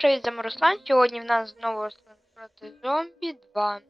привіт, з Руслан. Сьогодні в нас знову Руслан проти зомбі 2.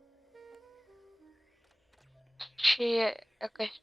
Чи якесь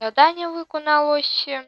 завдання виконалося.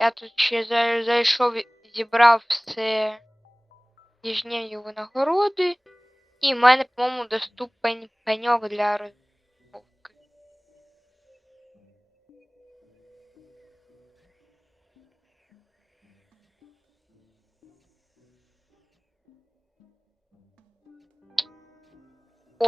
Я тут ще зайшов, зібрав все тижневі винагороди. І в мене, по-моєму, доступен пеньок для розмовки.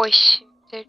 Ось це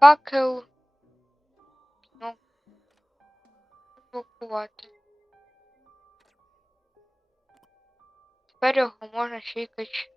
факел. Ну, блокувати. Тепер його можна ще й качати.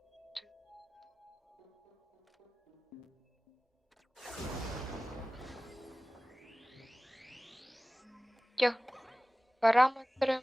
Параметри.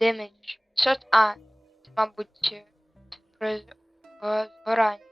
Damage. 500. А, мабуть, про згорання.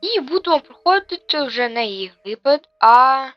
І будемо проходити вже не Єгипет, а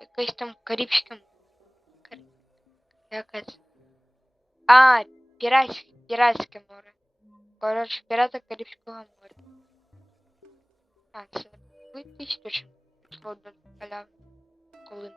якесь там Карибське море. Кариб... Якесь. А, піратське, піратське море. Коротше, пірати Карибського моря. А, це витись точно до поля коли.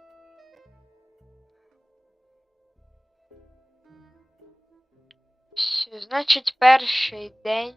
Значить, перший день.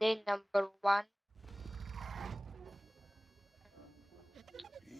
День number one.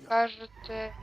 Кажете.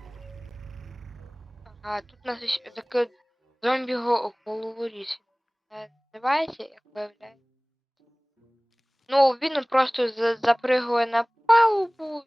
Ага, тут у нас таке зомбі го- головоріз. Е, Називається, як виявляється. Ну, він просто за- запригує на палубу.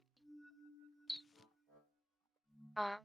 А.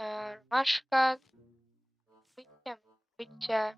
Е, Ромашка. Биття. Биття.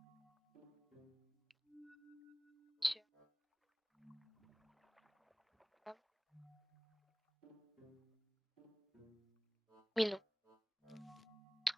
Міну.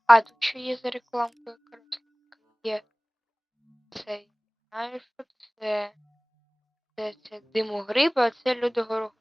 А, тут ще є за рекламкою картинка. Є цей. Знаю, що це. Це, це димогриб, а це людогорох.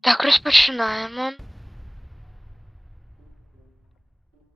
Так, розпочинаємо.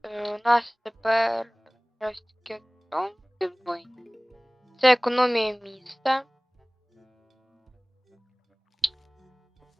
Е, у нас тепер ось таке. Це економія міста.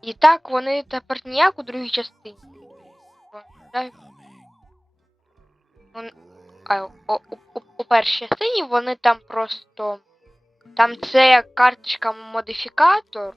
І так вони тепер ніяк у другій частині. А, у, у, у першій частині вони там просто. Там це карточка модифікатор.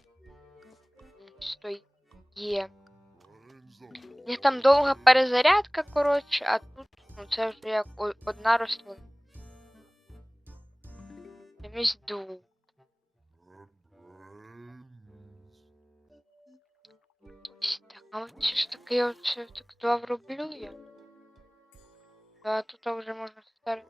Стоїть. Є. У них там довга перезарядка, коротше, а тут ну, це вже як одна рослина. Замість двох. Ось Так, а от чи ж таки я оце так два вроблю я? А тут вже можна ставити.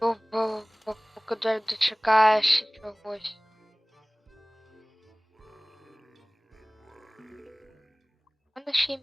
Бо, бо, бо, поки до- дочекаєш чогось. Вона ще й...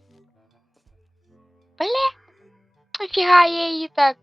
Бля! Нафіга я її так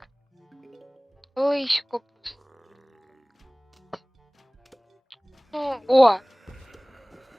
близько о!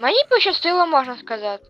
Мені пощастило, можна сказати.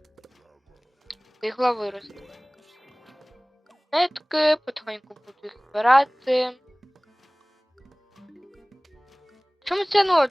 Встигла вирости. Нитки, потихоньку буду їх збирати. Чому це, ну,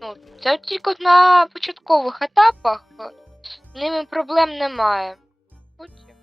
ну, це тільки на початкових етапах. З ними проблем немає. Потім.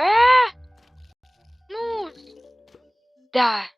Е! Ну. Да.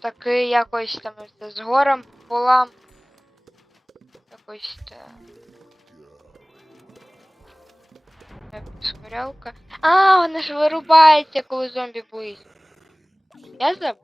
Таки якось там з горем пополам. Якось та. Скорялка. А, вона ж вирубається, коли зомбі близько. Я забув.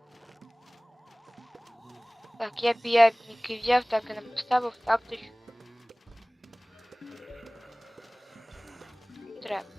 Так, я п'ятники взяв, так і не поставив, що. Треба.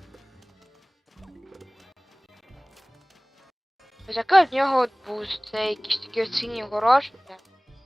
Який від нього от буст, це якийсь такий синій горошок. да.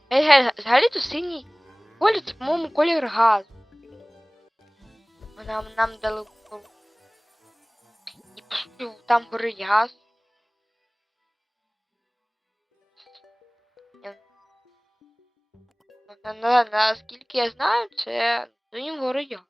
Е, ге- Взагалі-то синій колір, це, по-моєму, колір газу. Нам, нам дали кол- І по суті, там горить газ. На, на, наскільки я знаю, це за ним горить газ.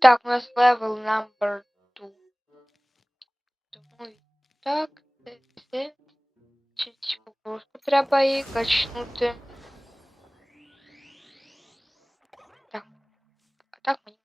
Так, у нас левел number 2. Тому так, це все. Чуть погрузку треба її качнути. Так. А так мені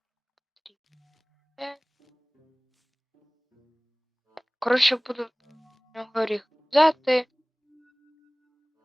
буду в нього ріг взяти.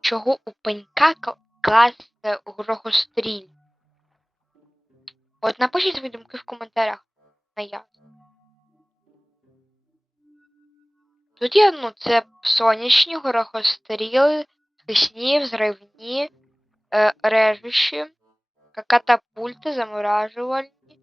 Чого у пенька кл- класти грохостріль? От напишіть свої думки в коментарях на я. Тут є, ну, це сонячні, горохостріли, хисні, взривні, е, режущі, ка- катапульти, заморажувальні,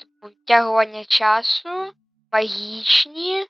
типу, відтягування часу, магічні.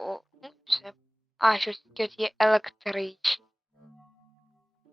О, ну, це. А, щось таке от є електричні.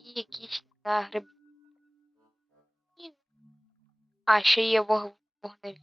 І якісь на. І- А, ще є вог... вогневі.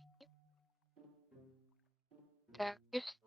Так, і все.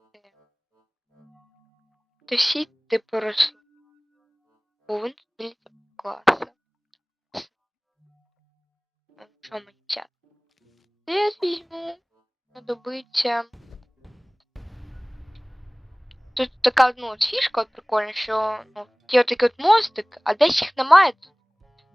Це всі типи рослин. Повинен класам. Ну, Що мені взяти? Я візьму, знадобиться. Тут така ну, от фішка от прикольна, що ну, ті от такі от мостик, а десь їх немає.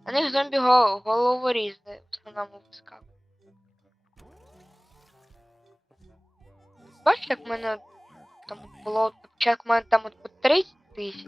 На них зомбі го- головорізи в основному вискакують. Бачите, як в мене там було в мене там от по 30 тисяч.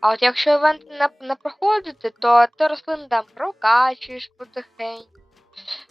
А от якщо івент не, не проходити, то ти рослин там прокачуєш потихеньку,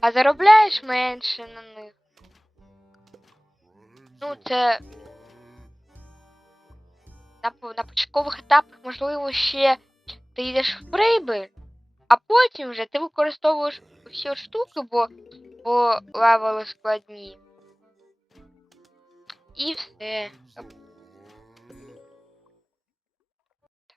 а заробляєш менше на них. Ну, це на, на початкових етапах, можливо, ще ти йдеш в прибиль, а потім вже ти використовуєш всі штуки, бо, бо левели складні. І все.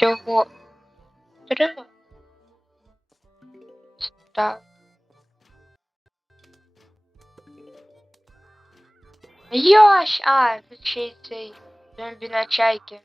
Цього треба. Так. Йош! А, тут ще й цей зомбі на чайки.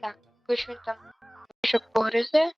Так, хоч він там що погризе.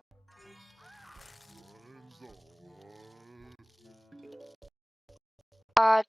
А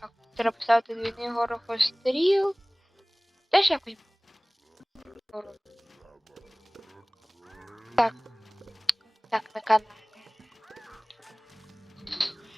так, треба поставити двійний горохостріл. Теж якось. горох. Так. Так, на канал.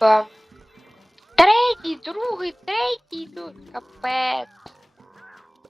Бам. Третій, другий, третій, ну, капець.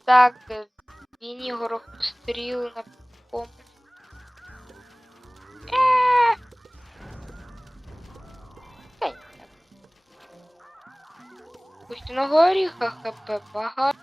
Так, е, двійні горохостріл на помощь. Костяного горіха хп багато.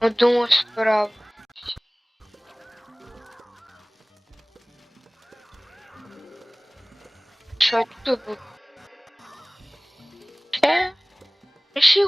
Ну, думаю, справа. Що тут буде? Ще? Ще.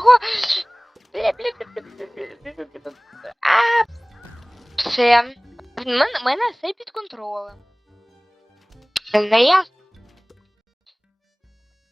А, все. В мене, мене все під контролем. Не ясно.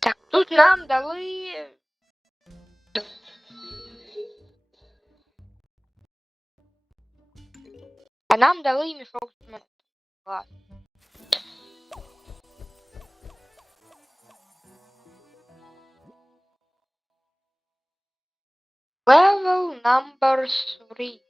Так, тут нам дали. А нам дали мішок з. Клас. Level number three.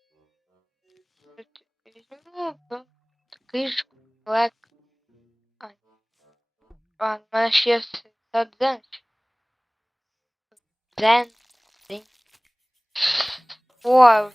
Візьму б такий а, в мене ще Дзен. Дзен. О,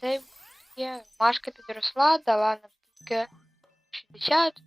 це є. Машка підросла, дала нам тільки 60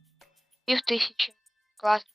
пів тисячі. Класно.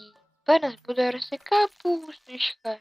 І тепер нас буде рости капусточка.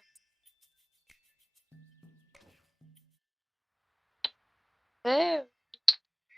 Це,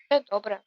це добре.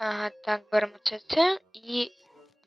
Ага, так, беремо це це і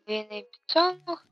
двійний підсумок.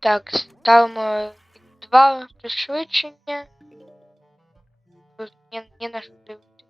Так, ставимо два пришвидшення. Тут не, не на що дивитися.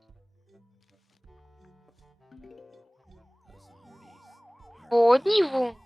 По одній вунці.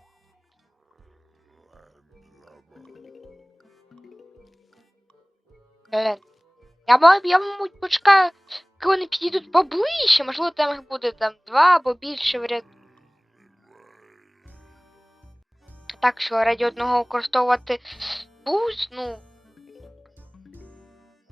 Блін. Я, ба- я, мабуть, почекаю, коли вони підійдуть поближче, можливо, там їх буде там два або більше в ряд. Так що раді одного використовувати буст, ну.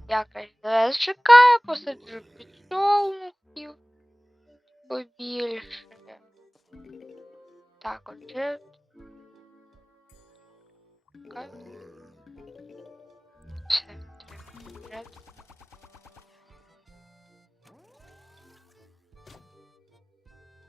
Якось зачекаю, посаджу підсолнухів побільше. Так, отже. Все, треба.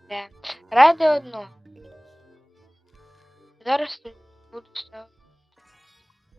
Де? Ради одного. Зараз буду ставити.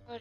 Ну,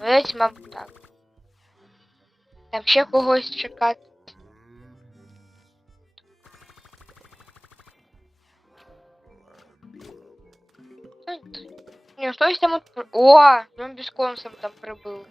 Ось, мабуть, так. Там ще когось чекати. Ні, хтось там от... при- О, зомбі з конусом там прибив.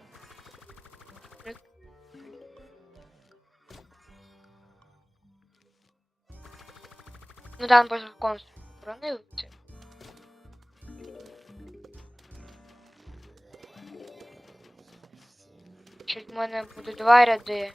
Прик- Ну там просто конус бронив. це. Чуть в мене буде два ряди.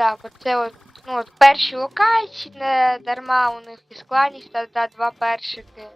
Так, оце от, ну от перші локації, не дарма у них і складність та, та два першики.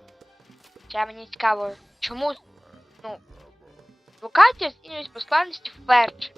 Хоча мені цікаво, чому ну, локації оцінюють по складності в перших.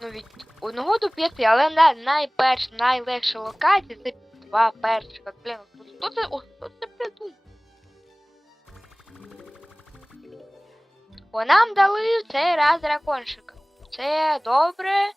Ну, від одного до п'яти, але на найперш, найлегша локація це два перших. От, блін, хто- це, о, хто це придумав? Бо нам дали в цей раз дракончика. Це добре.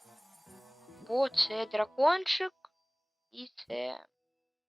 Бо це дракончик. І це.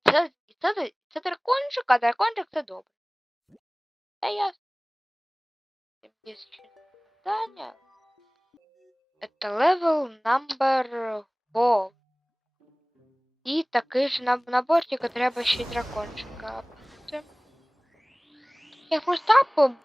Це, це, це, це дракончик, а дракончик це добре. Це. Є ще питання. Это level number 4. І такий ж на, на бортика треба ще й дракончика. Я просто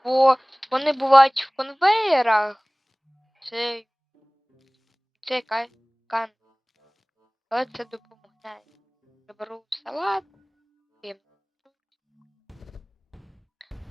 бо вони бувають в конвеєрах. Це. Це кай. Кан. Але це допомагає. Заберу салат. І...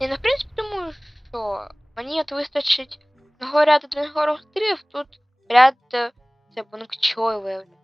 Ні, ну, в принципі, думаю, що мені от вистачить одного ряду двох стрів, тут ряд е, це бункчой виявляє.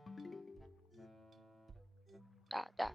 Так, так.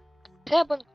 Це бункчой.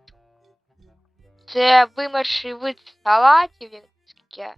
Це вимерший вид салатів, як скільки я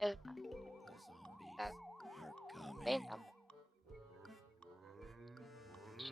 знаю. Так. Та нам.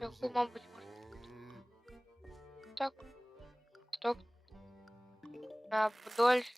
Цього, мабуть, може. Так. Сток. На подольше.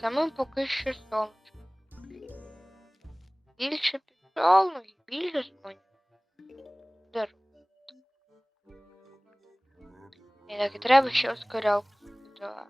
Самим поки що сонечко. Більше пішов, ну і більше сонечко. Дерево. І так, і треба ще ускорялку. Да.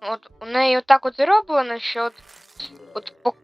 От у неї отак от зроблено, що от, от по...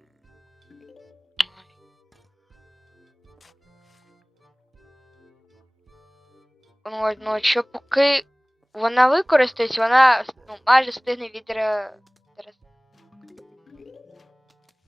Ну, от, ну, що поки вона використається, вона ну, майже встигне відре.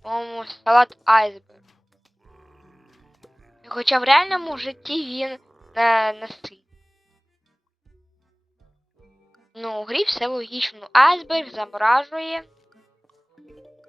По-моєму, салат айсберг. Хоча в реальному житті він не насить. Ну, у грі все логічно. Ну, айсберг заморажує.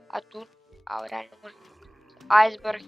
А тут. А в реальному житті. Айсберг.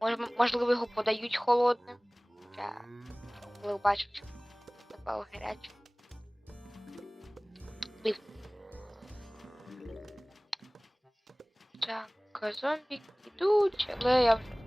Мож, можливо, його подають холодним. Я коли бачив, що напало гаряче. Лифт. Так, зомбі йдуть, але я вже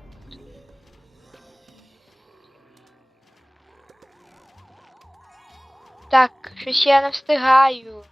Так, щось я не встигаю.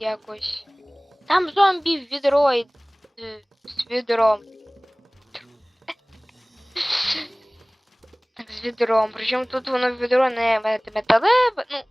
Якось. Там зомбі в відро з відром. Так, з відром. Причому тут воно відро не мет- металеве, ну,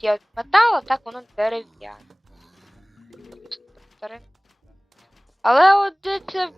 є от метал, а так воно дерев'яне. Але от де це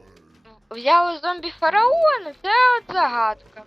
взяли зомбі фараона, це от загадка.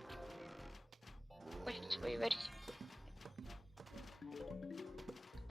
Хочу свої версії.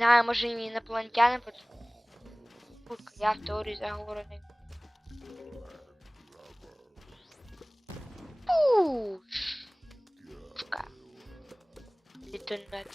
Знаю, може і інопланетяни почали. Курка, я в теорії заговору не Пуш. Пушка. Детонат.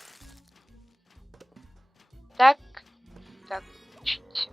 Так. Так. Вчиться.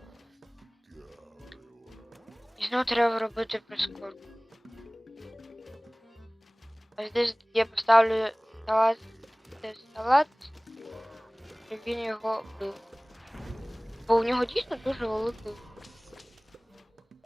І знову треба робити прискорку. Ось десь я поставлю салат. Це салат. Щоб він його бив. Бо у нього дійсно дуже великий.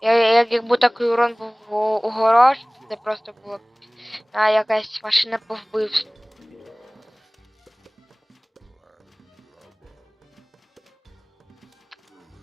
Я, як, якби такий урон був у, гараж, це просто було а, якась машина по вбивству.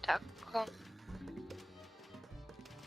Так.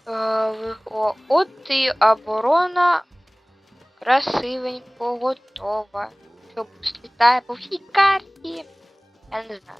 Е, О, от і оборона красивенько готова. Щоб слітає по всій карті. Я не знаю.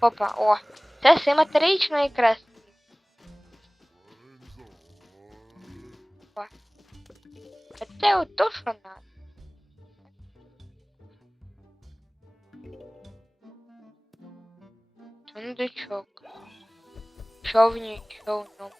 Опа, о, це симетрично і красиво. Опа. А це от то, що надо. Сундучок. Човні, човном.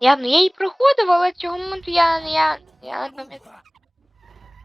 Я, ну, я її проходив, але цього моменту я, я, я не пам'ятаю.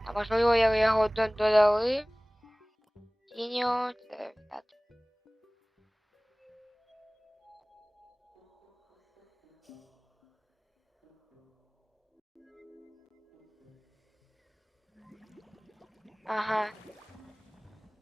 А можливо, його додали. Тіньо, це взяти. Ага.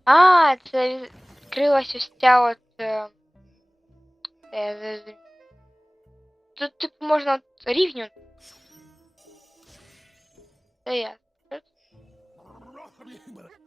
А, це відкрилась ось ця от. Е, е, з- з- Тут, типу, можна от рівню. Це я.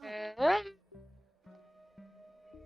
Е,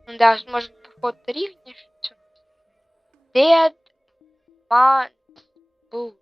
Ну да, может поход проходити рівніше. Dead Man's Boot.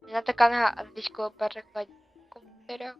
Вона така на англійського перекладі в.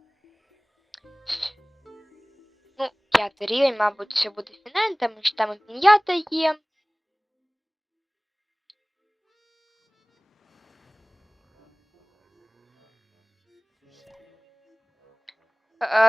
Ну, п'ятий рівень, мабуть, це буде фінал, тому що там і є.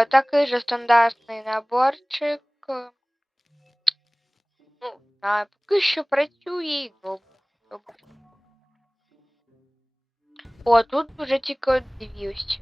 Такий же стандартний наборчик. Ну, знаю, поки що працює і добре. О, тут вже тільки дві ось.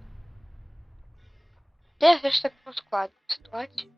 Все ж так складно ситуацію.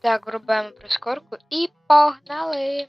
Так, робимо прискорку і погнали.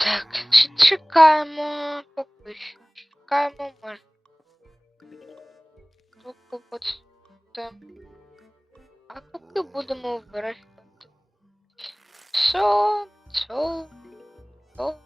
Так, ч- чекаємо, поки що. Чекаємо, може. Поки от це. А поки будемо вирощувати. Що? Що? Що?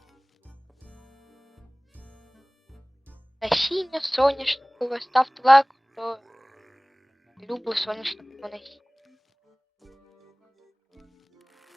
Насіння соняшникове. Ставте лайк, хто любить соняшникове насіння.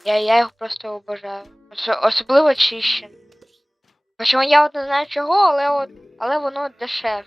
Я, я його просто обожаю. Ос- особливо чищене. Причому я от не знаю чого, але от, але воно дешеве.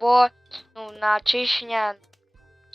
Бо ну, на очищення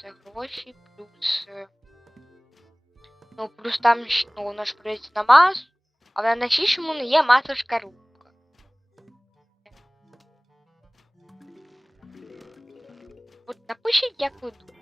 це гроші, плюс. е, Ну, плюс там ну, воно ж продається на масу, але на чищому не є масочка рубка. От напишіть, як ви думаєте.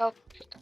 Цікаво почитати.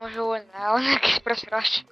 Може вона, а вона якийсь просрочена.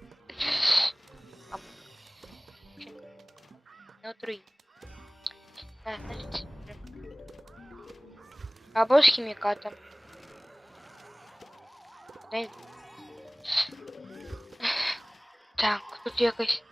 А, чи- Не отруї. А, значить, Або з хімікатом. Не- Так, тут якось.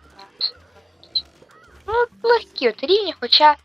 Ну, легкі от рівні, хоча,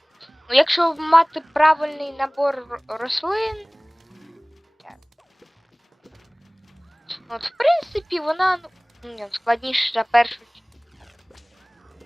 ну, якщо мати правильний набор рослин. От, в принципі, вона ну, складніша за першу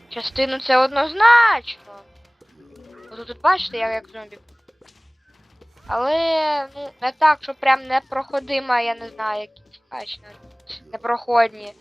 частину це однозначно. От тут бачите, я як зомбі. Але, ну, не так, що прям непроходима, я не знаю, якісь качно. Непроходні.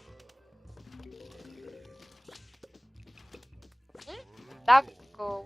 Так, о,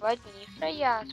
вона складніша, я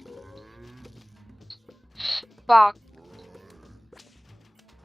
Пак.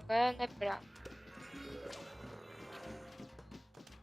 Але не прям.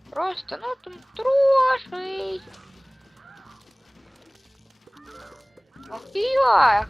Просто, ну там трошки. Ох ях.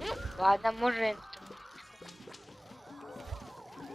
Ну, ладно, може.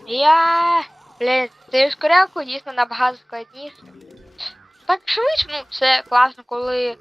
Я. Блін, цей ускорялку дійсно набагато складніше. Так швидше, ну це класно, коли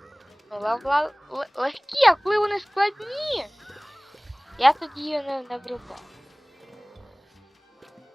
ну, лев- лев- ле- легкі, а коли вони складні. Я тоді її не, не врубав.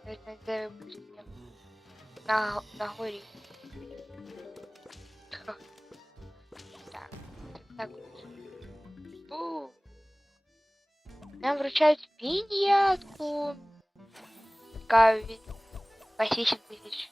Навіть не де випустив. На, на горі. Ха. Так, так. У. Нам вручають піньятку. Така від 8 тисяч.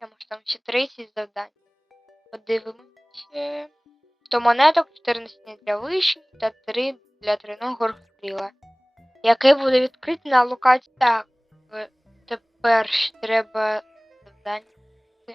Я може там ще 30 завдань. Подивимося. То монеток 14 для вишні та 3 для тройного стріла. Який буде відкритий на локації. Так, е, тепер ще треба завдання.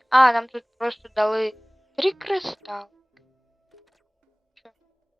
А, нам тут просто дали три кристали.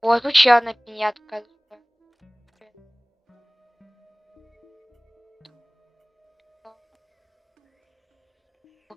О, тут ще одна пінятка.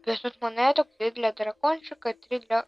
500 монеток, 3 для дракончика і 3 для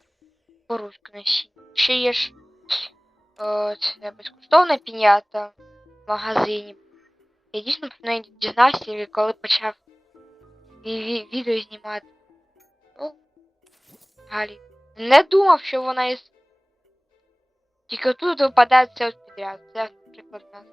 порушки. Ще є ж е, це безкоштовна пінята в магазині. Я дійсно про неї дізнався, коли почав ві- ві- відео знімати. Ну, Галі. Не думав, що вона із. Тільки тут випадає от підряд. Це, наприклад, у нас.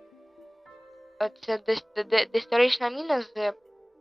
е, Це дис- д- д- доісторична міна з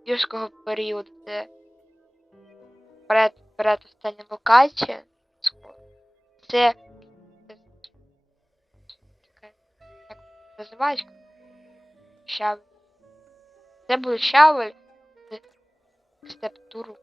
юрського періоду. Це перед, перед остання локація. Скоро. Це. Як називається? Щавель. Це буде щавель з стептуру.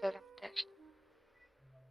Це там теж.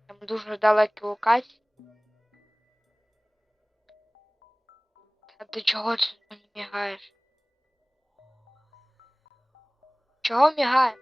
Там дуже далекі локації. А ти чого це мені мігаєш? Чого мігає?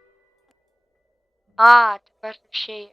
А, тепер тут ще є.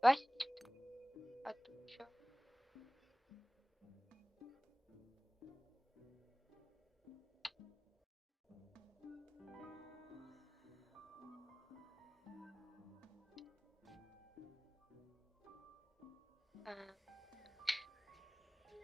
20? А тут що?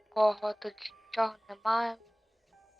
Кого тут нічого немає.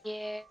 Є.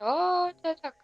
О, це так.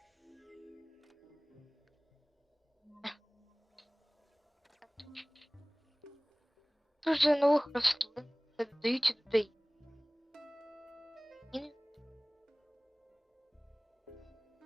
Тут же нових рослин. Додають і додають.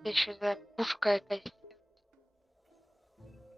Це що за пушка якась.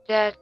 Це.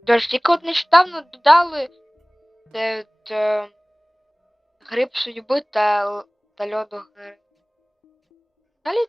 Дощ, тільки от нещодавно додали це, це гриб судьби та, та льоду гри.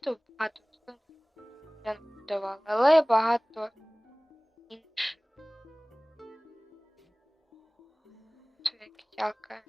Тут багато я не додавала, але багато інших. Ялка.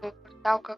Порталка,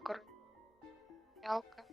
ялка.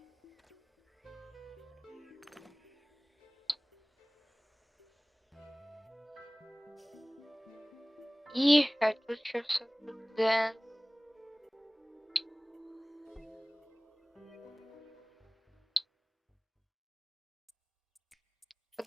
І тут ще все буде.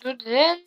Тут дзен.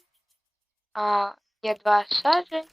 А, є два саджі.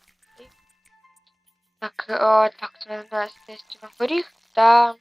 Так, о, так, це у нас на горіх та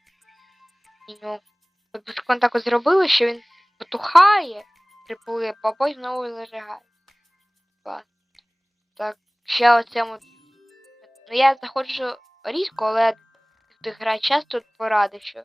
іню. Вони так зробили, що він потухає, припливе, а потім знову зажигає. Так, ще оцему. Ну я заходжу рідко, але ти грає часто поради, що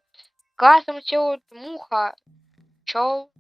класом цього муха, чол.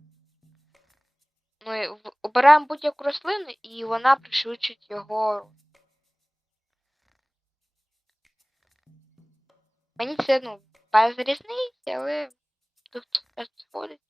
Ну, обираємо будь-яку рослину, і вона пришвидшить його. Мені це, ну, без різниці, але тут сходить.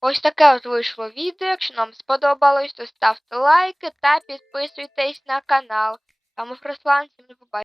Ось таке от вийшло відео. Якщо вам сподобалось, то ставте лайки та підписуйтесь на канал. А ми Руслан, всім побачення.